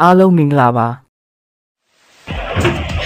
အားလုံးမင်္ဂလာပါ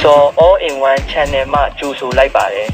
စော all in one channel မှာကြိုဆိုလိုက်ပါတယ်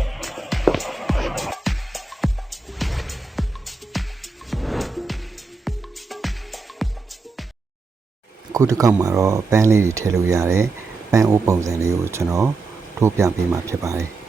အခုတစ်ခေါက်မှာတော့ပန်းလေးတွေထည့်လို့ရတယ်ပန်းအိုးပုံစံလေးကိုကျွန်တော်ထိုးပြပေးမှာဖြစ်ပါတယ်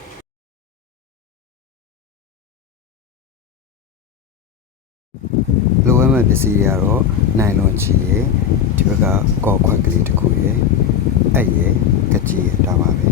လိုအပ်မဲ့ပစ္စည်းတွေကတော့နိုင်လွန်ချီရယ်ဒီဘက်ကကော့ခွက်ကလေးတစ်ခုရယ်အဲ့ရယ်ကကြီးရယ်ဒါပါပဲ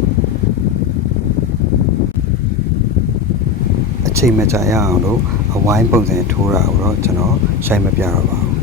အချိန်မကြာရအောင်လို့အဝိုင်းပုံစံထိုးတာကိုတော့ကျွန်တော်ရှိုင်းမပြတော့ပါဘူး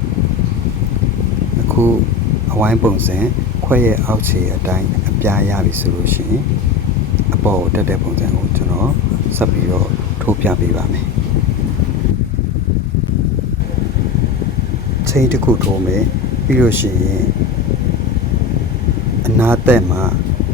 အခုအဝိုင်းပုံစံခွဲရဲ့အောက်ခြေအတိုင်းအပြားရပြီဆိုလို့ရှိရင်အပေါ်ကိုတက်တဲ့ပုံစံကိုကျွန်တော်ဆက်ပြီးတော့ထိုးပြပေးပါမယ် ချိန်တစ်ခုထိုးမယ်ပြီးလို့ရှိရင်အနားသက်မှာ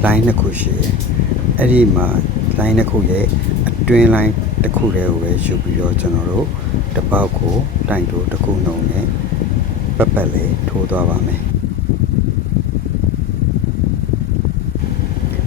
line နှစ်ခုရှိတယ်အဲ့ဒီမှာ line နှစ်ခုရဲ့အတွင်း line တစ်ခုတည်းကိုပဲယူပြီးတော့ကျွန်တော်တို့တစ်ပေါက်ကိုတိုင်တိုးတစ်ခုနှုံနဲ့ပတ်ပတ်လေးထိုးသွားပါမယ်။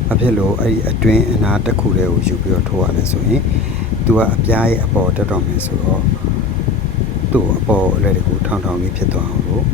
ဘာဖြစ်လို့အဲ့ဒီအတွင်းအနာတစ်ခုတည်းကိုယူပြီးတော့ထိုးရလဲဆိုရင်သူကအပြားရဲ့အပေါ်တက်တော့မယ်ဆိုတော့ သူ့အပေါ်အလွယ်တကူထောင်ထောင်လေးဖြစ်သွားအောင်လို့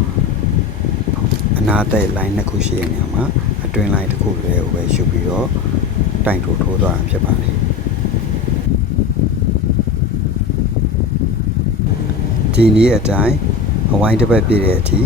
အနာတဲ့ line နှစ်ခုရှိတဲ့နေရာမှာအတွင်း line တစ်ခုတည်းကိုပဲယူပြီးတော့တိုင်ထိုးထိုးသွားတာဖြစ်ပါတယ်။ဒီနည်းအတိုင်းအဝိုင်းတစ်ပတ်ပြည့်တဲ့အထိ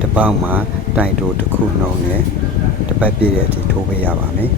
တစ်ပေါက်မှာတိုင်တိုတစ်ခုနှုံနဲ့တစ်ပတ်ပြည့်တဲ့အထိထိုးပေးရပါမယ်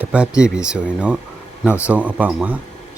တစ်ပတ်ပြည့်ပြီဆိုရင်တော့နောက်ဆုံးအပေါက်မှာ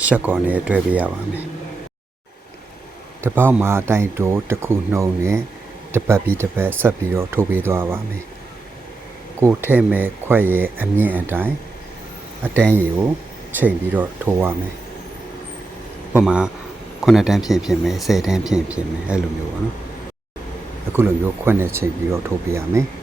ရှက်ကော်နဲ့တွဲပေးရပါမယ်တစ်ပေါက်မှာတိုင်တိုတစ်ခုနှုံနဲ့တစ်ပတ်ပြီးတစ်ပတ်ဆက်ပြီးတော့ထိုးပေးသွားပါမယ်ကိုထဲ့မဲ့ခွက်ရဲ့အမြင့်အတိုင်းအတန်းရည်ကိုချိန်ပြီးတော့ထိုးရမယ်။ဥပမာ9တန်းဖြင့်ဖြစ်မယ်10တန်းဖြင့်ဖြစ်မယ်အဲ့လိုမျိုးပါနော်။အခုလိုမျိုးခွက်နဲ့ချိန်ပြီးတော့ထိုးပေးရမယ်။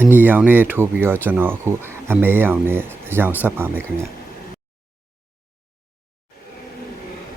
အနီရောင်နဲ့ထိုးပြီးတော့ကျွန်တော်အခုအမဲရောင်နဲ့အရောင်ဆက်ပါမယ်ခင်ဗျ။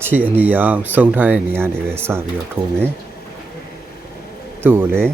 ချီအနီရောင်စုံထားတဲ့နေရာနေပဲစပြီးတော့ထိုးမယ်။သူ့ကိုလည်း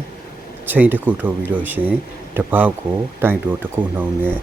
ချိန်တစ်ခုထိုးပြီးလို့ရှရင်တစ်ပေါက်ကိုတိုင်တိုတစ်ခုနှုံနဲ့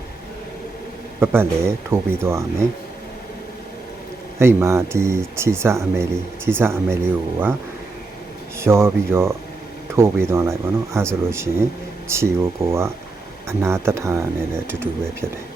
ပပတ်လည်းထိုးပြီးသွားရမယ်။အဲ့မှာဒီချီစအမဲလေးချီစအမဲလေးကိုကရောပြီးတော့ထိုးပေးသွားလိုက်ပါတော့အဲဆိုလို့ရှိရင် ခြီကိုကိုကအနာတက်ထားတာနဲ့လည်းအတူတူပဲဖြစ်တယ်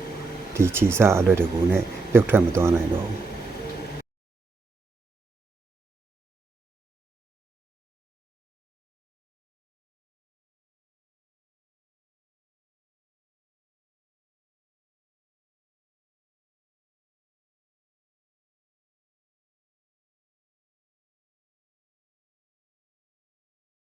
ဒီခြီစအလွတ်တကူနဲ့ပြုတ်ထွက်မသွားနိုင်တော့ဘူး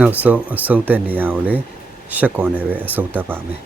နောက်ဆုံးအဆုံးသက်နေရကိုလေရှက်ကော်နဲ့ပဲအဆုံးသတ်ပါမယ်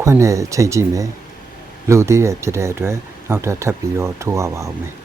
ခွန်းနဲ့ချိန်ကြည့်မယ်လိုသေးရဖြစ်တဲ့အတွက်နောက်ထပ်ထပ်ပြီးတော့ထိုးရပါဦးမယ်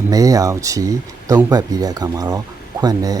အမဲရအောင်ချီသုံးပတ်ပြီးတဲ့အခါမှာတော့ခွက်နဲ့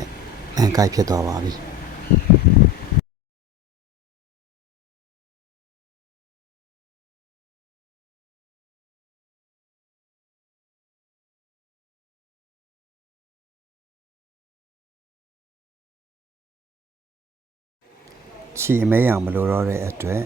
အန်ကိုက်ဖြစ်သွားပါပြီချီအမဲရအောင်မလိုတော့တဲ့အတွက်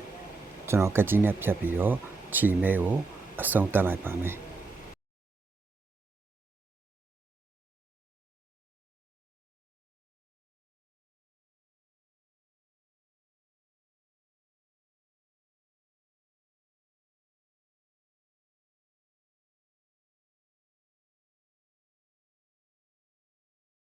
ကျွန်တော်ကက်ကြီးနဲ့ဖြတ်ပြီးတော့ချီမဲကိုအဆုံးတက်လိုက်ပါမယ်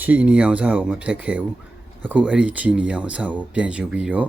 ချီနီအောင်စားကိုမဖြတ်ခဲ့ဘူးအခုအဲ့ဒီချီနီအောင်စားကိုပြန်ယူပြီးတော့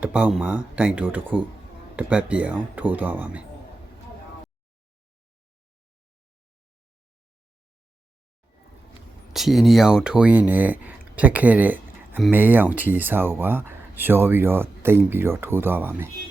တစ်ပေါက်မှာတိုင်တိုတစ်ခုတစ်ပတ်ပြည့်အောင်ထိုးသွားပါမယ်ချီနီအောင်ထိုးရင်းနဲ့ဖြတ်ခဲ့တဲ့အမဲရောင်ချီစားကိုပါရောပြီးတော့တိမ့်ပြီးတော့ထိုးသွားပါမယ်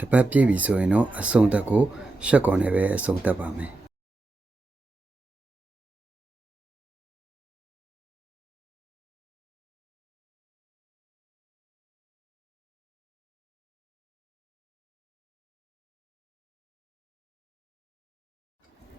တပတ်ပြည့်ပြီဆိုရင်တော့အစုံသက်ကိုရှက်ကော်နဲ့ပဲအစုံသက်ပါမယ်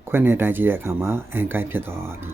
ခွက်နဲ့တိုက်ကြည့်တဲ့အခါမှာအန်ကိုက်ဖြစ်သွားပါပြီ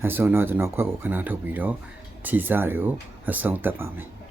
အဲဆိုတော့ကျွန်တော်ခွက်ကိုခဏထုတ်ပြီးတော့ခြီစားတွေကိုအစုံသက်ပါမယ်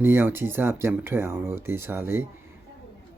အနည်းအောင်ခြီစားပြန်မထွက်အောင်လို့တေချာလေး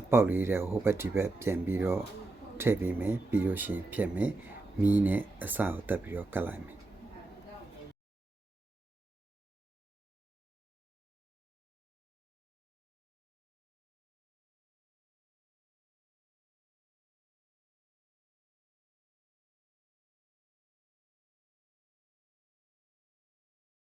အပေါက်လေးတဲ့ဟိုဘက်ဒီဘက်ပြန်ပြီးတော့ထည့်ပေးမယ်ပြီးလို့ရှိရင်ဖြတ်မယ်မီးနဲ့အစကိုတက်ပြီးတော့ကတ်လိုက်မယ်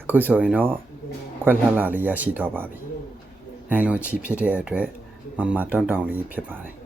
အခုဆိုရင်တော့ခွက်လှလှလေးရရှိတော့ပါပြီ။နိုင်လွန်ချီဖြစ်တဲ့အတွက်မမတောင်းတောင်းလေးဖြစ်ပါတယ်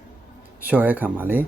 ။လျှော်ရဲ့အခါမှာလေ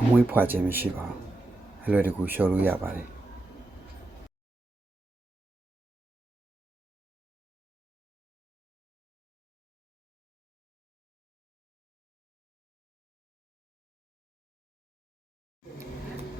အမွှေးဖွာခြင်းမရှိပါဘူး။အလွယ်တကူလျှော်လို့ရပါတယ်။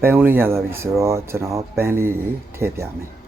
ပန်းဦးလေးရသွားပြီဆိုတော့ကျွန်တော်ပန်းလေးတွေထည့်ပြမယ်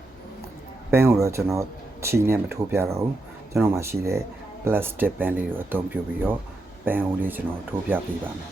ပန်းကိုတော့ကျွန်တော်ချီနဲ့မထိုးပြတော့ဘူးကျွန်တော်မှရှိတဲ့ plastic ပန်းလေးကိုအသုံးပြုပြီးတော့ပန်းဦးလေးကျွန်တော်ထိုးပြပေးပါမယ်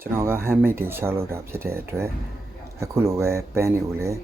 ကျွန်တော်က handmade တွေရှာလုပ်တာဖြစ်တဲ့အတွက်အခုလိုပဲပန်းတွေကိုလည်း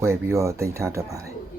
ဝယ်ပြီးတော့တင်ထားတတ်ပါတယ်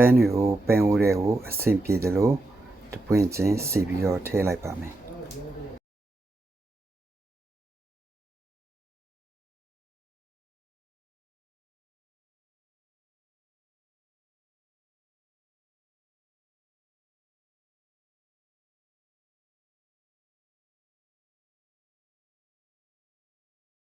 ပန်းတွေကိုပန်းဦးတွေကိုအဆင်ပြေသလိုတပွင့်ချင်းစီပြီးတော့ထည့်လိုက်ပါမယ်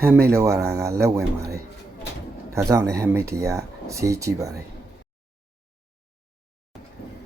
ဟမ်းမိတ်လောက်ရတာကလက်ဝင်ပါတယ်ဒါကြောင့်လည်းဟမ်းမိတ်တွေကဈေးကြီးပါတယ်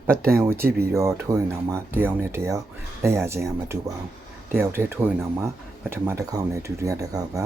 ပတ်တန်ကိုကြည့်ပြီးတော့ထိုးရင်တော့မှတယောက်နဲ့တယောက်လက်ရခြင်းကမတူပါဘူးတယောက်တည်းထိုးရင်တော့မှပထမတစ်ခေါက်နဲ့ဒုတိယတစ်ခေါက်က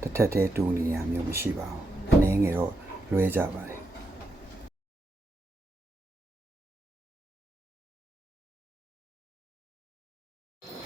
တစ်ထက်တည်းတူနေရမျိုးမရှိပါဘူးအနည်းငယ်တော့လွဲကြပါတယ်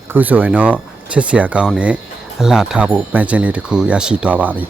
အခုဆိုရင်တော့ချစ်စရာကောင်းတဲ့ အလှထားဖို့ပန်းချင်းလေးတစ်ခုရရှိသွားပါပြီ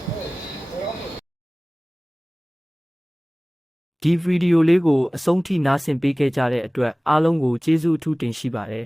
ဒီဗီဒီယိုလေးကိုအဆုံးထိနားဆင်ပေးခဲ့ကြတဲ့အတွက်အားလုံးကိုကျေးဇူးအထူးတင်ရှိပါတယ်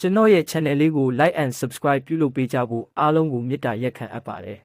ကျွန်တော်ရဲ့ channel လေးကို like and subscribe ပြုလုပ်ပေးကြဖို့အားလုံးကိုမေတ္တာရက်ခံအပ်ပါတယ်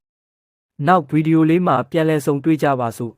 နောက်ဗီဒီယိုလေးမှာပြန်လည်ဆုံတွေ့ကြပါစို့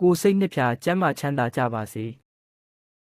ကိုယ်စိတ်နှစ်ဖြာကျမ်းမာချမ်းသာကြပါစေ